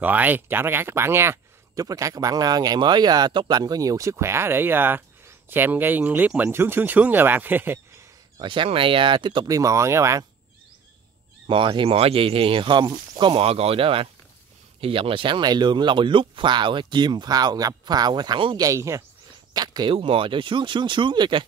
rồi, chào tất cả các bạn nha. Chúc tất cả các bạn ờ, ngày mới ờ, tốt lành, có nhiều sức khỏe để ờ, xem cái clip mình sướng sướng sướng nha bạn. Rồi sáng nay tiếp tục đi mò nha bạn. Mò thì mò gì thì hôm, có mò rồi đó bạn. Hy vọng là sáng nay lương lôi lúc phao, chìm phao, ngập phao, thẳng dây ha. Các kiểu mò cho sướng sướng sướng vậy kìa.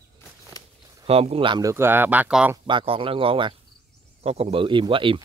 Hôm cũng làm được ba con ba con nó ngon mà. Có con bự im quá im.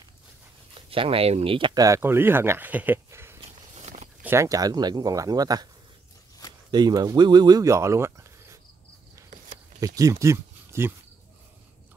Sáng nay mình nghĩ chắc có lý hơn à. sáng trời lúc này cũng còn lạnh quá ta. Đi mà quýu quýu quýu giò luôn á. Chim chim chim.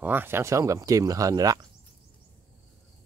Đó, sáng sớm gặp chim là hên rồi đó.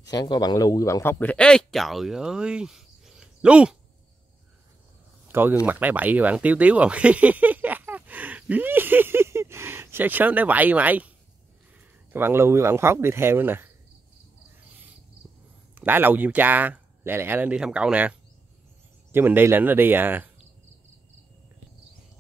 Sáng có bạn lưu với bạn phóc đi. Ê trời ơi. Lưu coi gương mặt đáy bậy bạn tiếu tiếu không? Sáng sớm đáy bậy mày. Các bạn lưu với bạn phóc đi theo nữa nè. Đá lầu nhiều cha? Lẹ lẹ lên đi thăm cậu nè chứ mình đi là nó đi à.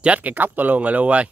Chết cái cốc tôi luôn rồi, lưu ơi.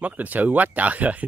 Mất lịch sự quá trời rồi.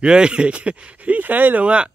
Ghê khí thế luôn á.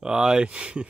Rồi.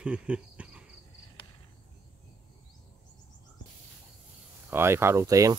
Rồi, phao đầu tiên.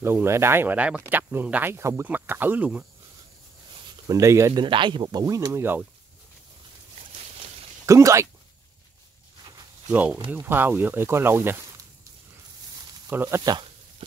Luôn nữa đáy mà đáy bất chấp luôn, đáy không biết mắc cỡ luôn á. Mình đi ở đáy thì một buổi nữa mới rồi. Cứng coi gồ thấy phao vậy? Ê, có lôi nè. Có lôi ít à?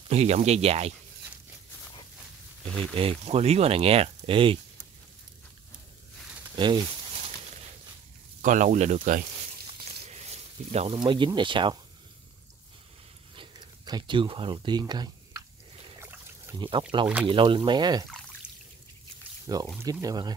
Hy vọng dây dài. Ê ê cũng có lý quá nè nghe. Ê. Ê. Có lâu là được rồi. Biết đâu nó mới dính là sao? Khai trương pha đầu tiên coi. Những ốc lâu hay gì lâu lên mé. Rồi gỗ dính nè bạn ơi.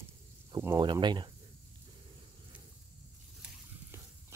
Cục mồi nằm đây nè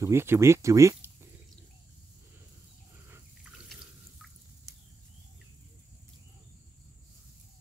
chưa biết chưa biết chưa biết.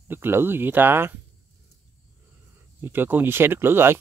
Đức lữ gì ta? Trời, con gì xe đức lữ rồi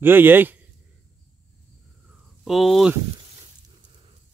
ghê gì ôi,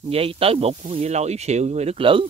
dây tới bụng, vậy lo yếu xìu như mà đức lữ.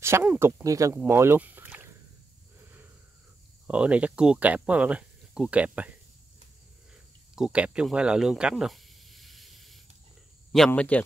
Sắn cục ngay căn cục mồi luôn. Ở này chắc cua kẹp quá bạn ơi, cua kẹp rồi cua kẹp chứ không phải là lương cắn đâu. Nhâm hết trơn.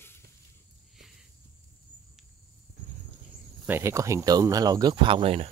Này thấy có hiện tượng nó lo gớt phao này nè.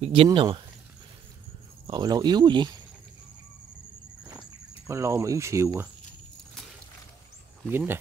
Biết dính không à? Ôi lâu yếu gì có lo mà yếu xìu à. Dính nè.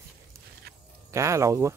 Cá lôi quá.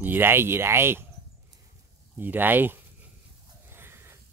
Gì đây gì đây? Gì đây?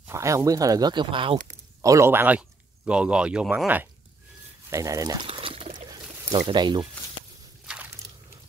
Phải không biết hay là gớt cái phao? Ôi lỗi bạn ơi. Rồi rồi vô mắng rồi đây nè đây nè. Lôi tới đây luôn.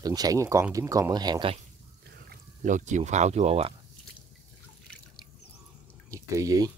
Đừng xảy những con dính con ở hàng coi. Lôi chìm phao chứ bộ ạ. À. kỳ gì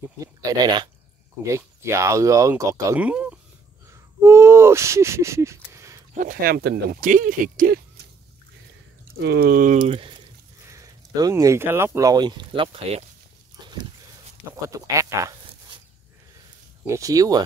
nhúc nhích. Đây đây nè. Con gì trời ơi cò cứng. Hết ham tình đồng chí thiệt chứ. Ừ. tướng nghi cá lóc lôi. Lóc thiệt lóc có chút ác à? Nghe xíu à.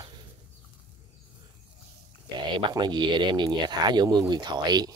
Kệ, bắt nó về đem về nhà thả vô mương huyền thoại.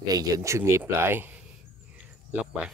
Gây dựng sự nghiệp lại. Lóc mà.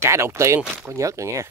Cá đầu tiên, có nhớt rồi nha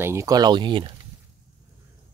này, như có lôi như gì nè?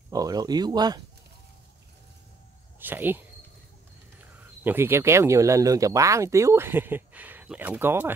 Ôi đâu yếu quá. Sảy. Nhiều khi kéo kéo nhiều lên lương chà bá mới tiếu. Mẹ không có à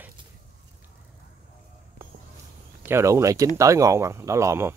cháo đủ nãy chín tới ngon mà đó lòm không?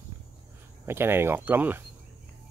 Mấy chai này ngọt lắm nè,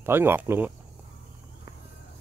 tới ngọt luôn á.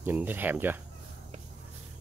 Nhìn thấy thèm chưa?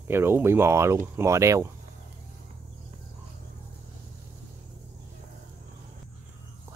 Keo đủ bị mò luôn, mò đeo.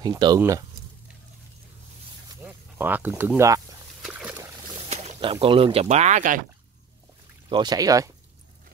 Hiện tượng nè. Hóa cứng cứng đó. Làm con lương chà bá coi. Rồi sảy rồi.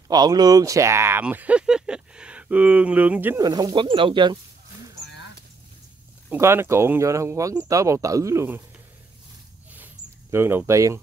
Con lương xàm. Lương lương dính mình không quấn đâu chân không có, nó cuộn vô, nó không quấn, tới bao tử luôn. Lương đầu tiên.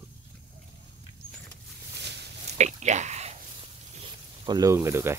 Con lương là được rồi.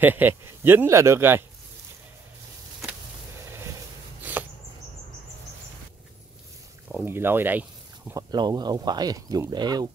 Dính là được rồi. Còn gì lôi đây? Không phải, lôi không phải dùng đeo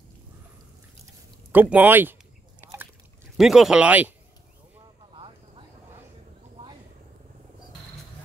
cúc môi. Nguyên con thò lòi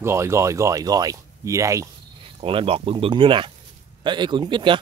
rồi rồi rồi rồi. Gì đây? Còn lên bọt bừng bừng nữa nè. Ê, ê còn nhúc kìa.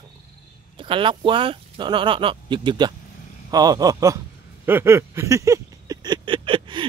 Chắc cá lóc quá. Nó nó nó nó giật giật kìa.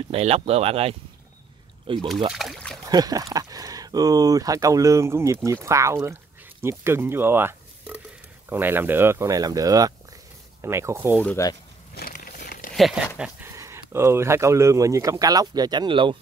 Này lóc rồi bạn ơi. Ui bự quá. Ừ, câu lương cũng nhịp nhịp phao nữa. Nhịp cưng chứ bộ à. Con này làm được con này làm được. Cái này khô khô được rồi. Ừ, thái câu lương mà như cắm cá lóc ra tránh luôn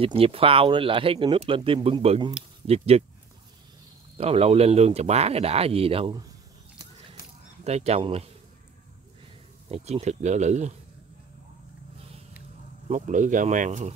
nhịp nhịp phao nữa lại thấy cái nước lên tim bừng bừng, giật giật. Đó mà lâu lên lương chà bá cái đã gì đâu. Tới chồng này. Này, chiến thực gỡ lử. Móc lử ra mang.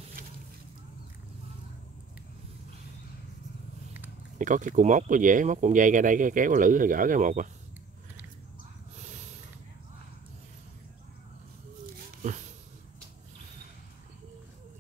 Thì có cái cù móc có dễ, móc cuộn dây ra đây, cái kéo có lử rồi gỡ cái một à.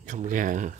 Không ra.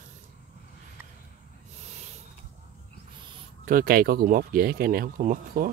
Cái cây có cù mốc dễ, cây này không có mốc khó.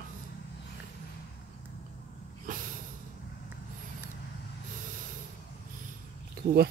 Cứng quá.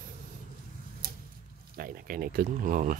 Đây là cây này cứng, ngon nè.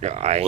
Rồi.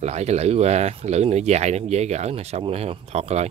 Lại cái lưỡi qua, lưỡi nữa dài nó dễ gỡ nè, xong nữa không? Thọt rồi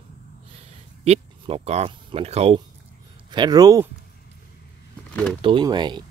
ít một con, mạnh khô phải ru. Vô túi mày.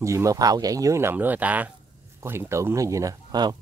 Gì mà phao chảy dưới nằm nữa ta? Có hiện tượng hay gì nè, phải không?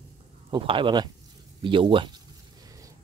Không phải bạn ơi, bị dụ rồi.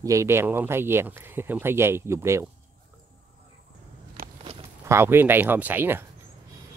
Dây đen không thấy vàng, không thấy dây dùng đều. vào phía đây hôm sảy nè.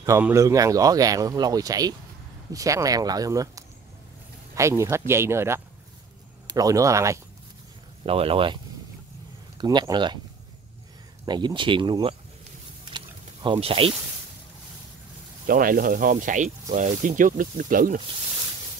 Hôm lương ăn rõ ràng, lôi sảy. Sáng nay ăn lợi không nữa. Thấy như hết dây nữa rồi đó. Lôi nữa à bạn ơi? Lôi rồi lôi rồi. Cứ ngắt nữa rồi. Này dính xiền luôn á. Hôm sảy. Chỗ này là hồi hôm sảy và chiến trước đứt đứt lử nè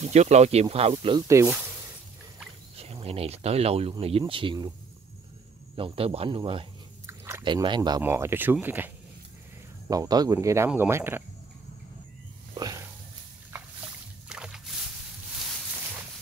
chứ trước lôi chìm phao đứt lử tiêu sáng ngày này tới lâu luôn, này dính xiền luôn. Lâu tới bển luôn ơi. Để má anh bờ mò cho sướng cái cây. Lâu tới bên cái đám gò mát đó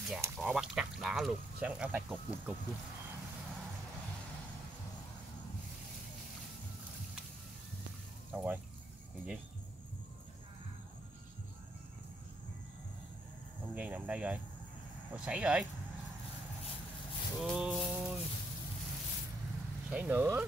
dạ cỏ bắt cắt đã luôn sáng áo tay cục một cục luôn đâu rồi gì vậy con dây nằm đây rồi rồi sảy rồi ôi sảy nữa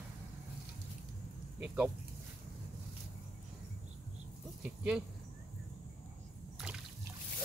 cái cục Tức thiệt chứ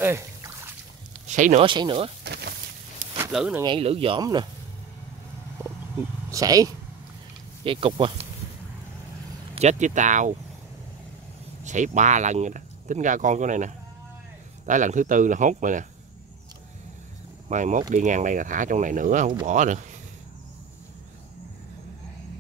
Ê sảy nữa sảy nữa. Lử nè, ngay lử giỏm nè. Sảy. Cái cục à. Chết với tao sảy ba lần rồi đó. Tính ra con chỗ này nè. Tới lần thứ tư là hốt rồi nè. Mai mốt đi ngang đây là thả trong này nữa, không bỏ được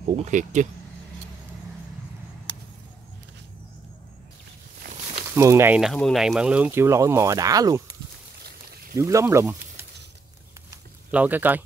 uổng thiệt chứ. Mương này nè mương này mạng lương chịu lỗi mò đã luôn dữ lắm lùm. Lôi cái coi.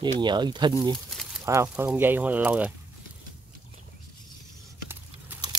Như nhỡ thinh như phải không? Phải không dây không? Là lôi rồi.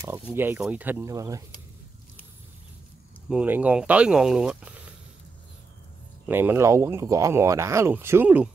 Còn cũng dây còn y thinh các bạn ơi. Mương này ngon tới ngon luôn á. Này mình lộ quấn gõ mò đã luôn. Sướng luôn.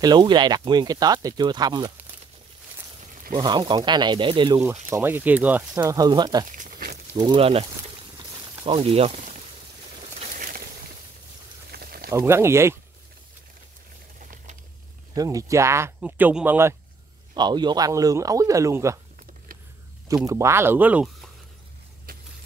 Cái lú cái đây đặt nguyên cái tết thì chưa thăm nè. Bữa hổm còn cái này để đây luôn. Còn mấy cái kia cơ nó hư hết rồi. Rụng lên rồi có gì không? Ừ gắn gì vậy? Gắn gì cha? Chung, bạn ơi. Ở vô ăn lương ối ra luôn kìa. Chung cái bá lửa luôn.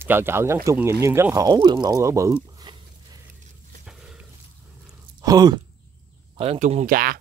Trời trời, gắn chung nhìn như gắn hổ vậy nội ở bự. Hư hỏi gắn chung con cha?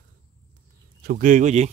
Sao ghê quá vậy?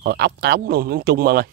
Hồi ốc cả đống luôn, gắn chung, bạn ơi.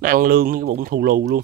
Nó ăn lương cái bụng thù lù luôn.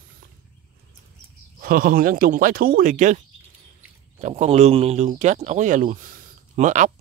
Ờ, gắn chung quái thú liền chứ. Trong con lương lương chết ói ra luôn. Mớ ốc.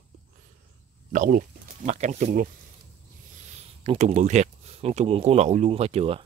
Đổ luôn. Bắt cắn chung luôn. Cắn chung bự thiệt. Cắn chung của nội luôn, phải chừa.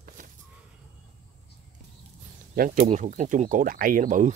Gắn chung thuộc gắn chung cổ đại vậy nó bự.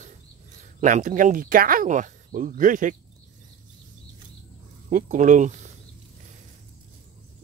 Làm tính rắn đi cá không mà bự ghê thiệt. Quất con lương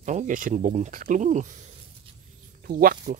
ói ra sình bùn cắt lúng luôn. Thu quắc luôn.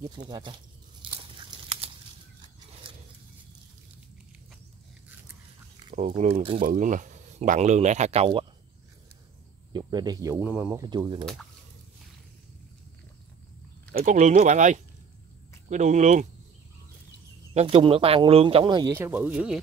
Giúp nó ra coi ôi con lương cũng bự lắm nè. Bằng lương nãy tha câu á. Dục ra đi, dụ nó mới mốt nó chui rồi nữa. Ở con lương nữa bạn ơi. Cái đuôi lương. Nói chung nữa có ăn lương chống nó gì sẽ bự dữ vậy?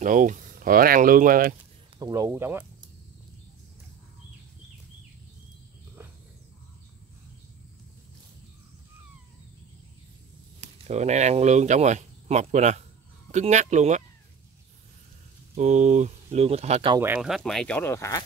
Đù hồi nó ăn lương bạn ơi. Thùng lụ chống á. Rồi nó ăn lương trống rồi. Mập rồi nè. Cứng ngắt luôn á. Lương của thả câu mà ăn hết mày chỗ nào thả.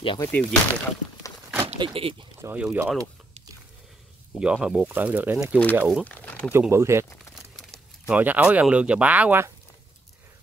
Giờ phải tiêu diệt được không? Ê, ê, cho vô vỏ luôn. Vỏ mà buộc lại được để nó chui ra uổng. Nói chung bự thiệt. Ngồi chắc ói ăn lương và bá quá.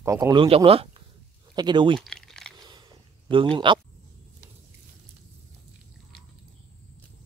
Còn con lương trống nữa. Thấy cái đuôi. Lương nhưng ốc.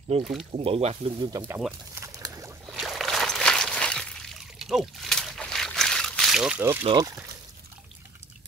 Lương cũng cũng bự qua lương lương trọng trọng à được được được.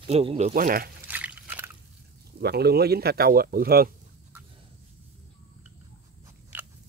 Lương cũng được quá nè. Vặn lương nó dính thả câu á, bự hơn.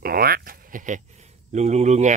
Đó lương lương lương nha.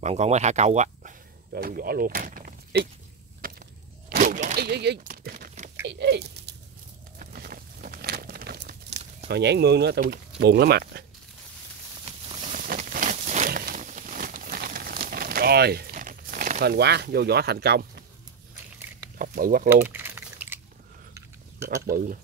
Bạn con mới thả câu á. Rồi vỏ luôn. Ý hồi nhảy mương nữa, tao buồn lắm à. Rồi hên quá, vô vỏ thành công. Ốc bự quá luôn. Ốc bự nè.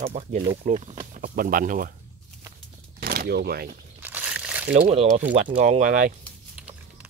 Ốc bắt về luộc luôn. Ốc bành bành không à? Vô mày. Cái lú rồi còn thu hoạch ngon mà đây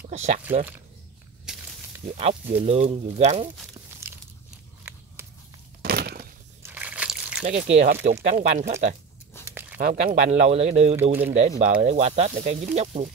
có cái sạch nữa. Vừa ốc, vừa lương, vừa gắn. Mấy cái kia hộp chuột cắn banh hết rồi không, cắn banh lâu lấy đưa đuôi lên để bờ để qua tết là cái dính nhóc luôn.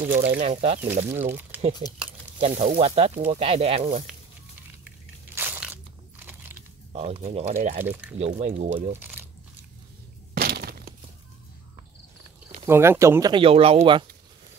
Nó vô đây nó ăn tết mình lụm luôn. Tranh thủ qua tết cũng có cái để ăn mà. Rồi, nhỏ nhỏ để đại đi, dụ mấy rùa vô. Con gắn chung chắc nó vô lâu mà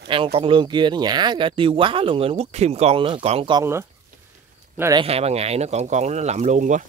ăn con lương kia nó nhả cả tiêu quá luôn rồi, nó quất thêm con nữa, còn con nữa. Nó để hai ba ngày nó còn con nó làm luôn quá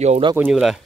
vô đó coi như là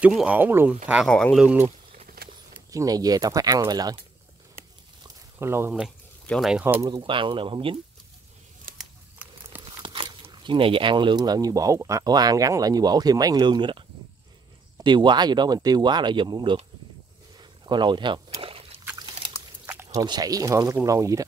chúng ổ luôn tha hồ ăn lương luôn. Chuyến này về tao phải ăn mày lợi. Có lôi không đây? Chỗ này hôm nó cũng có ăn nè mà không dính. Chuyến này về ăn lương lại như bổ à, ở ăn gắn lại như bổ thêm mấy lương nữa đó. Tiêu quá vô đó mình tiêu quá lại dùm cũng được. Có lôi thấy không? Hôm sảy hôm nó cũng lôi vậy đó.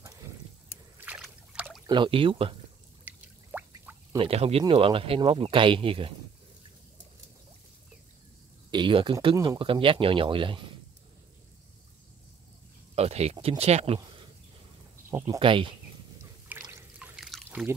Lôi yếu à. Này chắc không dính đâu bạn ơi thấy nó móc cây gì kìa ị rồi cứng cứng không có cảm giác nhồi nhồi lại. Ờ thiệt chính xác luôn. Móc vô cây. Không dính.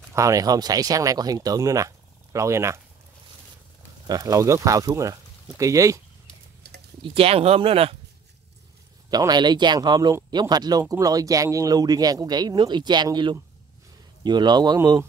Phao này hôm xảy sáng nay có hiện tượng nữa nè. Lôi này nè. À, lôi gớt phao xuống rồi nè. Kỳ gì? Y chang hôm nữa nè. Chỗ này là y chang hôm luôn. Giống thịt luôn cũng lôi y chang nhưng lưu đi ngang cũng gãy nước y chang vậy luôn. Vừa lội qua cái mương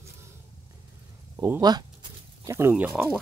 uổng quá. Chắc lương nhỏ quá.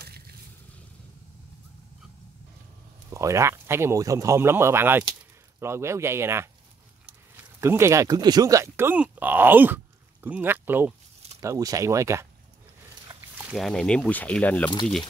Rồi đó, thấy cái mùi thơm thơm lắm rồi bạn ơi. Lôi quéo dây rồi nè. Cứng cây cứng cây sướng cây cứng. Ồ cứng ngắt luôn. Tới bụi sậy ngoài kìa. Ra này nếm bụi sậy lên lụm chứ gì.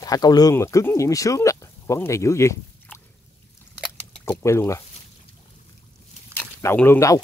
Thả câu lương mà cứng vậy mới sướng đó. Quấn đây dữ gì cục đây luôn nè. Đậu lương đâu?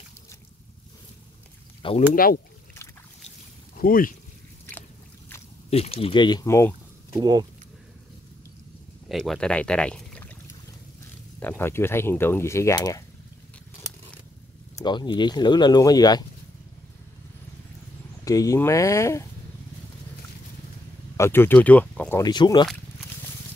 Đậu lương đâu? Hui Ý, gì ghê gì môn cũng môn. Đây qua tới đây tới đây. Tạm thời chưa thấy hiện tượng gì xảy ra nha. Gọi gì vậy? Lử lên luôn cái gì rồi? kỳ gì má. Ờ chưa chưa chưa. Còn còn đi xuống nữa.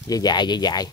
Dây dài dây dài.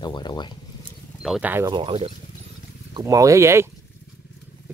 Đâu rồi đâu rồi? Đổi tay vào mồi mới được. Cục mồi hay vậy?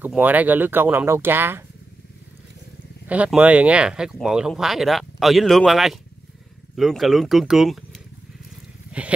Cục mồi đây rồi lưới câu nằm đâu cha? Thấy hết mê rồi nha thấy cục mồi không khoái rồi đó. Ờ dính lương bạn ơi. Lương cà lương cương cương.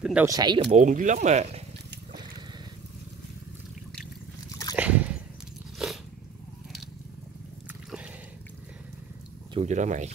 Tính đâu sảy là buồn dữ lắm mà. Chui cho đó mày.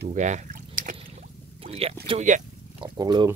Chui ra. Chui ra chui ra. Một con lương.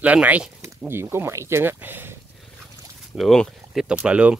Lên mày. Cái gì cũng có mày chân á lương, tiếp tục là lương.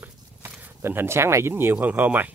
Tình hình sáng nay dính nhiều hơn hôm mày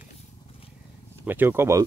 mà chưa có bự.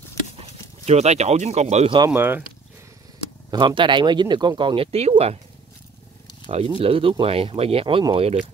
Chưa tới chỗ dính con bự hôm mà. Hôm tới đây mới dính được con con nhỏ tiếu à. Ở dính lửa thuốc ngoài, mới nhé, ói mồi ra được.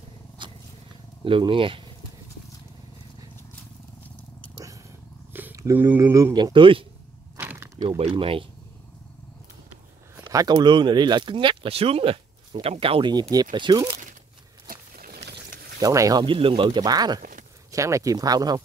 Lương nữa nha lương lương lương lương dạng tươi. Vô bị mày. Thả câu lương này đi lại cứng ngắt là sướng nè. Cắm câu thì nhịp nhịp là sướng chỗ này hôm dính lương bự chà bá nè. Sáng nay chìm phao nữa không?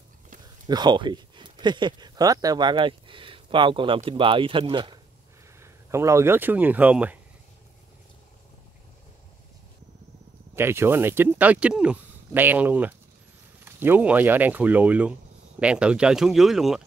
Rồi. Hết rồi bạn ơi. Phao còn nằm trên bờ y thinh nè. Không lôi gớt xuống như hôm rồi. Cây sữa này chín tới chín luôn. Đen luôn nè. Vú ngoài vợ đang thùi lùi luôn. Đang từ chơi xuống dưới luôn á.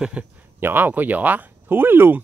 Nhỏ mà có vỏ. Thúi luôn.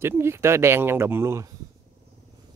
Chín viết tới đen nhăn đùm luôn.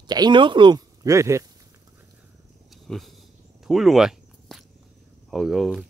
Chảy nước luôn. Ghê thiệt ừ, thúi luôn rồi. Hồi ơi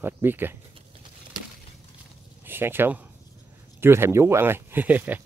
hết biết rồi. Sáng sớm. Chưa thèm vú ăn ơi.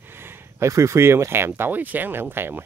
Phải phi phi mới thèm tối sáng này không thèm rồi.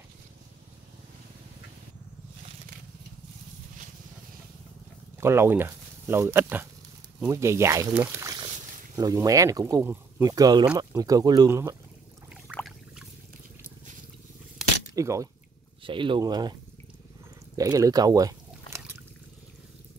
Có lôi nè lôi ít à muốn dài dài không nữa. Lôi dùng mé này cũng có nguy cơ lắm á nguy cơ có lương lắm á. Ý gọi sảy luôn rồi gãy cái lưỡi câu rồi.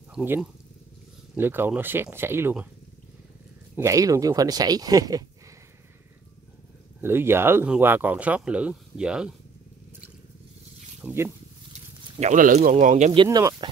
Không dính. Lưỡi câu nó xét sảy luôn. Gãy luôn chứ không phải nó sảy. Lưỡi dở, hôm qua còn sót lưỡi dở. Không dính. Dẫu là lưỡi ngon ngon dám dính lắm á.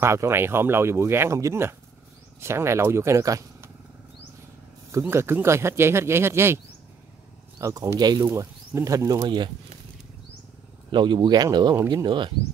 Phao chỗ này, hôm lâu vô bụi gán không dính nè. Sáng nay lâu vô cái nữa coi. Cứng coi cứng coi, hết dây hết dây hết dây ờ còn dây luôn rồi nín thinh luôn hay gì? Lâu vô bụi gán nữa không dính nữa rồi.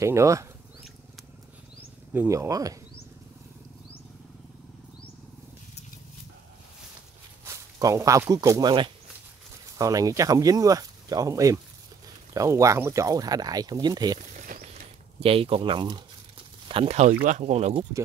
Xảy nữa. Đường nhỏ rồi. Còn phao cuối cùng ăn đây. Con này nghĩ chắc không dính quá, chỗ không im. Chỗ hôm qua không có chỗ thả đại, không dính thiệt. Dây còn nằm thảnh thơi quá, không con nào rút chứ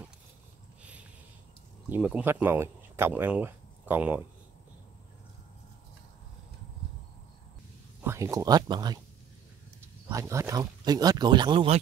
nhưng mà cũng hết mồi, còng ăn quá, còn mồi. Hiện con ếch bạn ơi. Anh ếch không? Anh ếch gội lặn luôn ơi.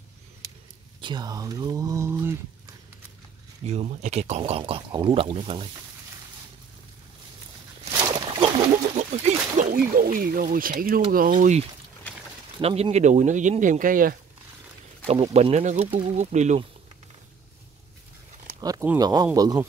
Trời ơi. Vừa mới Ê, kìa còn còn còn còn lú đầu nữa bạn ơi. Rồi rồi rồi xảy luôn rồi. Nắm dính cái đùi nó dính thêm cái ờ, lục bình đó, nó rút rút rút đi luôn. Ếch cũng nhỏ không bự không?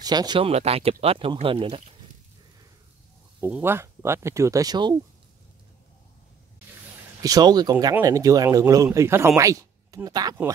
Sáng sớm là tay chụp ếch không hên rồi đó. Uổng quá ếch nó chưa tới số cái số cái con rắn này nó chưa ăn được lương Ê, hết hồng mây nó táp mà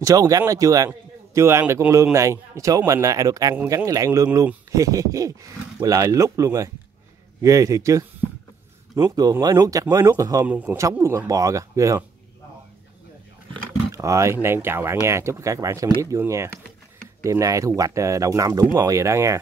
số con rắn nó chưa ăn chưa ăn được con lương này. Số mình à, được ăn con rắn với lại ăn lương luôn. Quay lại lúc luôn rồi. Ghê thiệt chứ. Nuốt vô mới nuốt chắc mới nuốt rồi hôm luôn còn sống luôn còn bò kìa. Ghê không? Rồi nay em chào bạn nha. Chúc tất cả các bạn xem clip vui nha. Đêm nay thu hoạch ờ, đầu năm đủ mồi rồi đó nha.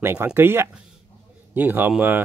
Này khoảng ký á. Nhưng hôm ờ,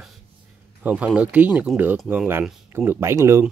không phân nửa ký này cũng được, ngon lành, cũng được bảy lương.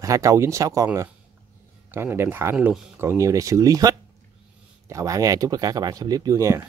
Thả câu dính 6 con nè. Cái này đem thả nó luôn, còn nhiều để xử lý hết. Chào bạn nha, chúc tất cả các bạn xem clip vui nha.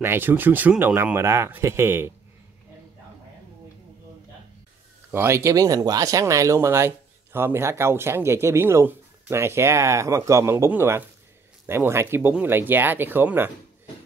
Này, sướng sướng sướng đầu năm mà đó. Rồi, chế biến thành quả sáng nay luôn bạn ơi. Hôm đi thả câu sáng về chế biến luôn. Này sẽ không ăn cơm, ăn bún rồi bạn. Nãy mua hai ký bún lại giá trái khóm nè.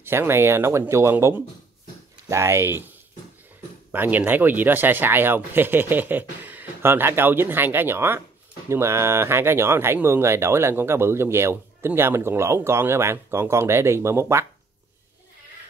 Sáng nay à, nấu canh chua ăn bún. Đây bạn nhìn thấy có gì đó sai sai không? Hôm thả câu dính hai cá nhỏ. Nhưng mà hai cá nhỏ mình thấy mương rồi đổi lên con cá bự trong dèo tính ra mình còn lỗ một con nữa bạn. Còn con để đi mà mốt bắt.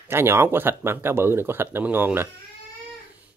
Cá nhỏ có thịt mà, cá bự này có thịt nó mới ngon nè.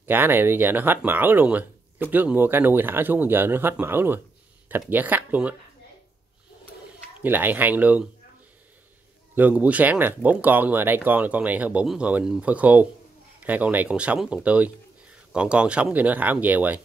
Cá này bây giờ nó hết mỡ luôn rồi. Lúc trước mua cá nuôi thả xuống, bây giờ nó hết mỡ luôn. Thịt dễ khắc luôn á. Với lại hàng lương lương của buổi sáng nè, bốn con nhưng mà đây con là con này hơi bụng mà mình phơi khô hai con này còn sống, còn tươi. Còn con sống kia nữa, thả về rồi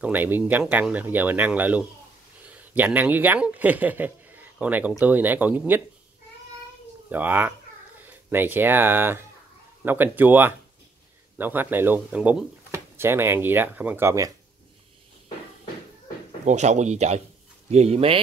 con này miếng gắn căng nè bây giờ mình ăn lại luôn. Dành ăn với gắn. Con này còn tươi, nãy còn nhúc nhích. Đó. Này sẽ à, nấu canh chua. Nấu hết này luôn, ăn bún. Sáng nay ăn gì đó, không ăn cơm nha. Con sâu có gì trời? Ghê gì má.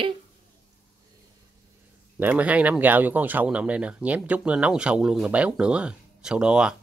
Nãy mới hai nắm gạo vô con sâu nằm đây nè. Nhém chút nữa nấu sâu luôn là béo nữa. Sâu đo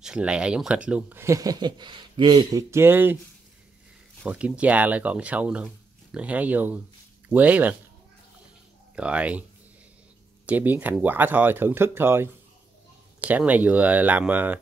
xanh lẹ giống thịt luôn. Ghê thiệt chứ. Còn kiểm tra lại còn sâu nữa. Nó hái vô. Quế bạn rồi. Chế biến thành quả thôi, thưởng thức thôi. Sáng nay vừa làm à,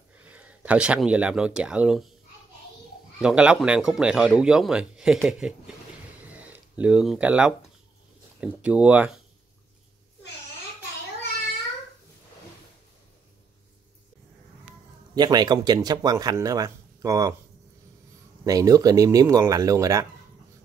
thợ săn vừa làm nội chợ luôn. Con cá lóc mình ăn khúc này thôi, đủ vốn rồi. Lương cá lóc, canh chua. Giấc này công trình sắp hoàn thành đó bạn Ngon không? Này nước là niêm nếm ngon lành luôn rồi đó.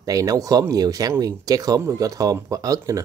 Đây nấu khóm nhiều sáng nguyên trái khóm luôn cho thơm Có ớt nữa nè.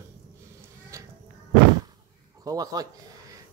Khó quá khói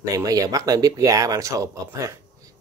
Này bây giờ bắt lên bếp ga bạn sao ụp ụp ha.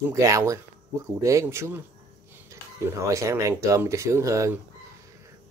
Nhúng gạo ha Quất cụ đế cũng xuống. Nhưng thôi sáng nay ăn cơm cho sướng hơn.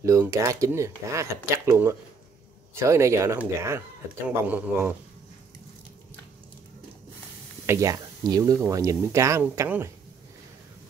Lương cá chín Cá thịt chắc luôn á. Sới nãy giờ nó không gã Thịt trắng bông không ngon. Ây da nhiễu nước ngoài nhìn miếng cá muốn cắn này.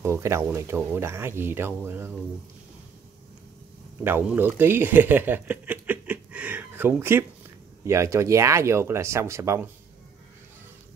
Ồ cái đầu này trời ơi đã gì đâu. Đầu cũng nửa ký. Khủng khiếp. Giờ cho giá vô là xong xà bông.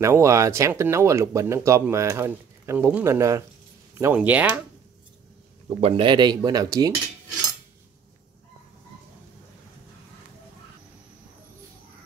Nấu uh, sáng tính nấu lục bình ăn cơm mà thôi ăn bún nên uh, nấu bằng giá. Lục bình để đi bữa nào chiến.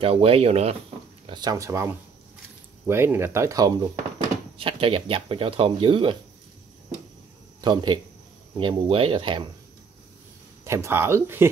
Cho quế vô nữa là xong xà bông. Quế này là tới thơm luôn sắc cho dập dập cho thơm dữ rồi. Thơm thiệt. Nghe mùi quế là thèm. Thèm phở.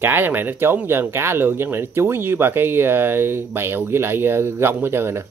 Cá trong này nó trốn dân, cá lương trong này nó chuối với ba cái ờ, bèo với lại ờ, gông hết trơn rồi nè.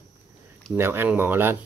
Nào ăn mò lên.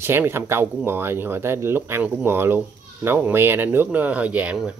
Sáng đi thăm câu cũng mò, hồi tới lúc ăn cũng mò luôn. Nấu bằng me nên nước nó hơi dạng mà.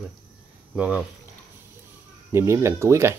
Ngon không? Niềm nếm lần cuối coi.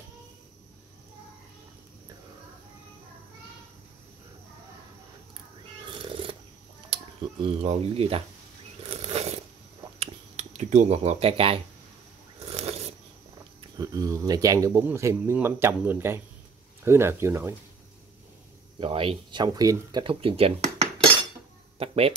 Ừ, ngon dữ gì ta? Chua chua ngọt ngọt cay cay. Ừ, ừ, này trang nữa bún thêm miếng mắm trong luôn cái. Thứ nào chịu nổi. Rồi xong phiên kết thúc chương trình. Tắt bếp.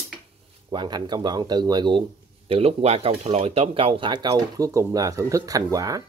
Hoàn thành công đoạn từ ngoài ruộng. Từ lúc qua câu lòi tóm câu thả câu cuối cùng là thưởng thức thành quả.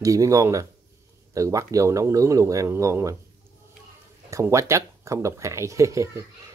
Gì mới ngon nè? Từ bắt vô nấu nướng luôn ăn ngon mà. Không quá chất không độc hại.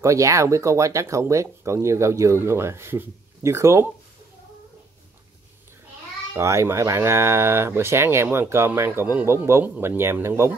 có giá không biết có quá chất không biết. Còn nhiều gạo giường không mà như khốn. Rồi mời bạn à, bữa sáng em muốn ăn cơm ăn còn muốn bún bún mình nhà mình ăn bún.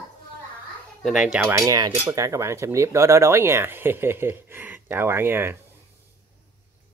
Nên đây em chào bạn nha chúc tất cả các bạn xem clip đói đói đói nha. Chào bạn nha.